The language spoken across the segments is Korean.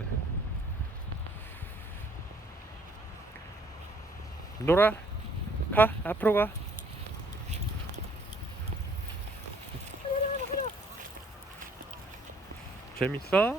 놀아. 가. 앞으로 가. 재밌어?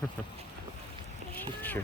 시추.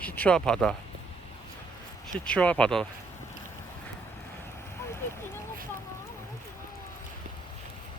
시추와 바다. 시추와 바다. 아.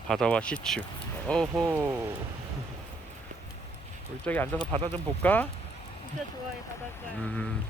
바다와 시추. 오호. 우리 저기 앉아서 바다 좀 볼까? 진짜 좋아해 바닷가. 음.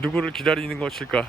누구를 기다리는 것일까?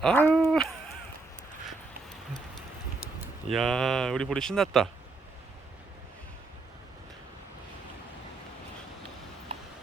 아유. 야, 우리 보리 신났다.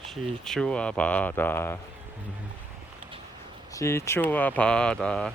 시추와 바다. 음. 시추와 바다.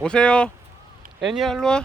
오세요. 애니야, 일로 와.